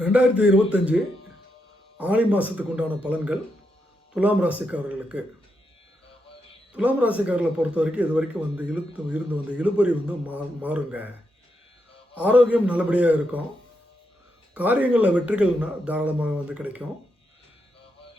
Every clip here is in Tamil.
ரெண்டாயிரத்தி இருபத்தஞ்சு ஆணி மாதத்துக்கு உண்டான பலன்கள் துலாம் ராசிக்காரர்களுக்கு. துலாம் ராசிக்காரர்களை பொறுத்த வரைக்கும் இது வரைக்கும் வந்து இழுத்து இருந்து வந்த இழுபறி வந்து மா மாறுங்க. ஆரோக்கியம் நல்லபடியாக இருக்கும். காரியங்களில் வெற்றிகள் தாராளமாக வந்து கிடைக்கும்.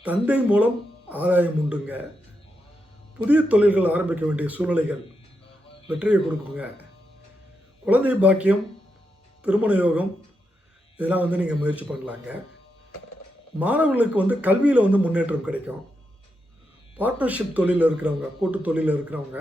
தந்தை மூலம் ஆதாயம் உண்டுங்க. புதிய தொழில்கள் ஆரம்பிக்க வேண்டிய சூழ்நிலைகள் வெற்றியை கொடுக்குங்க. குழந்தை பாக்கியம் திருமண யோகம் இதெல்லாம் வந்து நீங்கள் முயற்சி பண்ணலாங்க. மாணவர்களுக்கு வந்து கல்வியில் வந்து முன்னேற்றம் கிடைக்கும். பார்ட்னர்ஷிப் தொழிலில் இருக்கிறவங்க கூட்டு தொழிலில் இருக்கிறவங்க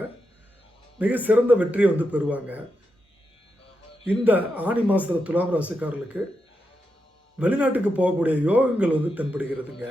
மிக சிறந்த வெற்றியை வந்து பெறுவாங்க. இந்த ஆணி மாதத்தில் துலாம் ராசிக்காரர்களுக்கு வெளிநாட்டுக்கு போகக்கூடிய யோகங்கள் வந்து தென்படுகிறதுங்க.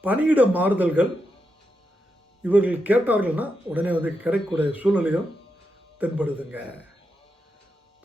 பணியிட மாறுதல்கள் இவர்கள் கேட்டார்கள்னா உடனே வந்து கிடைக்கக்கூடிய சூழ்நிலையும் தென்படுதுங்க.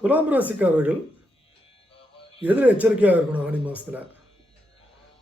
துலாம் ராசிக்காரர்கள் எதில் எச்சரிக்கையாக இருக்கணும் ஆடி மாதத்தில்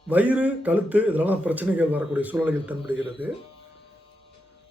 வயிறு கழுத்து இதெல்லாம் பிரச்சனைகள் வரக்கூடிய சூழ்நிலைகள் தென்படுகிறது.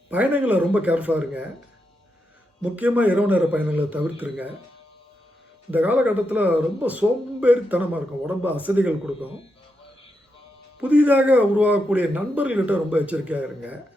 பயணங்களை ரொம்ப கேர்ஃபுல்லாக இருங்க. முக்கியமாக இரவு நேர பயணங்களை தவிர்த்துருங்க. இந்த காலகட்டத்தில் ரொம்ப சோம்பேறித்தனமாக இருக்கும். உடம்பு அசதிகள் கொடுக்கும். புதிதாக உருவாகக்கூடிய நண்பர்கள்கிட்ட ரொம்ப எச்சரிக்கையாக இருங்க.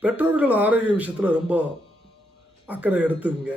பெற்றோர்கள் ஆரோக்கிய விஷயத்தில் ரொம்ப அக்கறை எடுத்துக்குங்க.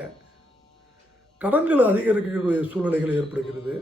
கடன்கள் அதிகரிக்கக்கூடிய சூழ்நிலைகள் ஏற்படுகிறது.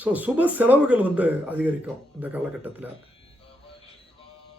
ஸோ சுப செலவுகள் வந்து அதிகரிக்கும் இந்த காலகட்டத்தில்.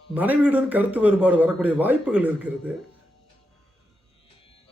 மனைவியுடன் கருத்து வேறுபாடு வரக்கூடிய வாய்ப்புகள் இருக்கிறது.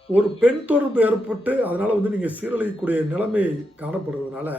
ஒரு பெண் தொடர்பு ஏற்பட்டு அதனால் வந்து நீங்கள் சீரழிக்கக்கூடிய நிலைமை காணப்படுறதுனால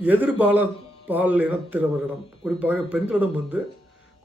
எதிர்பால பால் இனத்தினவர்களிடம் குறிப்பாக பெண்களிடம் வந்து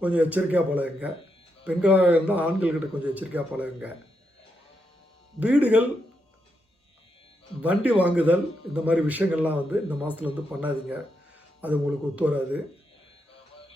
கொஞ்சம் எச்சரிக்கையாக பழகுங்க. பெண்களாக இருந்தால் ஆண்கள்கிட்ட கொஞ்சம் எச்சரிக்கையாக பழகுங்க. வீடுகள் வண்டி வாங்குதல் இந்த மாதிரி விஷயங்கள்லாம் வந்து இந்த மாதத்தில் வந்து பண்ணாதீங்க. அது உங்களுக்கு ஒத்து வராது.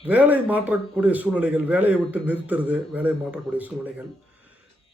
வேலை மாற்றக்கூடிய சூழ்நிலைகள் வேலையை விட்டு நிறுத்துறது வேலையை மாற்றக்கூடிய சூழ்நிலைகள்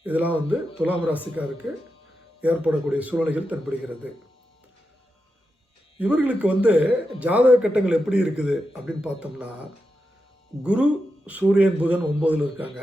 இதெல்லாம் வந்து துலாம் ராசிக்காருக்கு ஏற்படக்கூடிய சூழ்நிலைகள் தென்படுகிறது. இவர்களுக்கு வந்து ஜாதக கட்டங்கள் எப்படி இருக்குது அப்படின்னு பார்த்தோம்னா குரு சூரியன் புதன் ஒம்போதில் இருக்காங்க.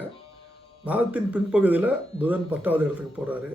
மாதத்தின் பின்பகுதியில் புதன் பத்தாவது இடத்துக்கு போகிறாரு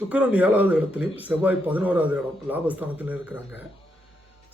சுக்கிரன் ஏழாவது இடத்துலையும் செவ்வாய் பதினோராவது இடம் லாபஸ்தானத்தில் இருக்கிறாங்க.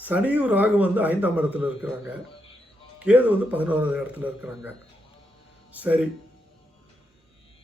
சனியும் ராகு வந்து ஐந்தாம் இடத்துல இருக்கிறாங்க. கேது வந்து பதினோராவது இடத்துல இருக்கிறாங்க. சரி.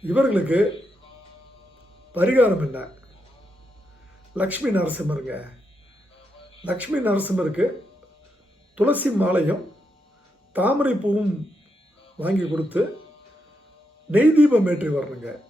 இவர்களுக்கு பரிகாரம் என்ன? லக்ஷ்மி நரசிம்மருங்க. லக்ஷ்மி நரசிம்மருக்கு துளசி மாலையும் தாமரை பூவும் வாங்கி கொடுத்து நெய் தீபம் ஏற்றி வரணுங்க.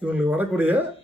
இவங்களுக்கு வரக்கூடிய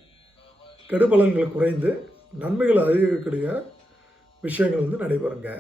கெடுபலன்கள் குறைந்து நன்மைகள் அதிகரிக்கக்கூடிய விஷயங்கள் வந்து நடைபெறுங்க.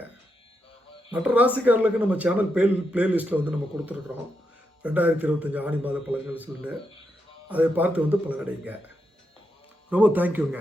மற்ற ராசிக்காரர்களுக்கு நம்ம சேனல் பிளே பிளேலிஸ்ட்டில் வந்து நம்ம கொடுத்துருக்குறோம். ரெண்டாயிரத்தி இருபத்தஞ்சி ஆணி மாத பலன்கள் சொல்லிட்டு. அதை பார்த்து வந்து பலனடைங்க. ரொம்ப தேங்க்யூங்க